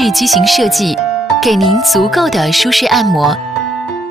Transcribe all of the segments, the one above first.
式机型设计，给您足够的舒适按摩。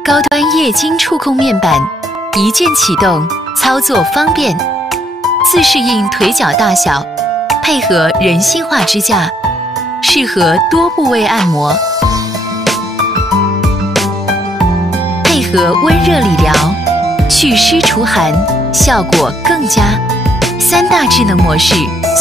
高端液晶触控面板，一键启动，操作方便。自适应腿脚大小，配合人性化支架，适合多部位按摩。配合温热理疗，祛湿除寒，效果更佳。三大智能模式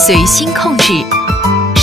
随心控制，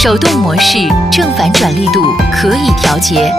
手动模式正反转力度可以调节，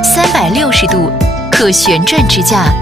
三百六十度可旋转支架，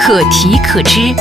可提可支，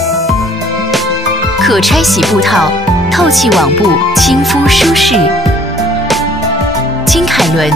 可拆洗布套，透气网布，亲肤舒适。金凯伦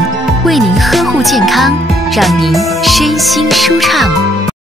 为您呵护健康，让您身心舒畅。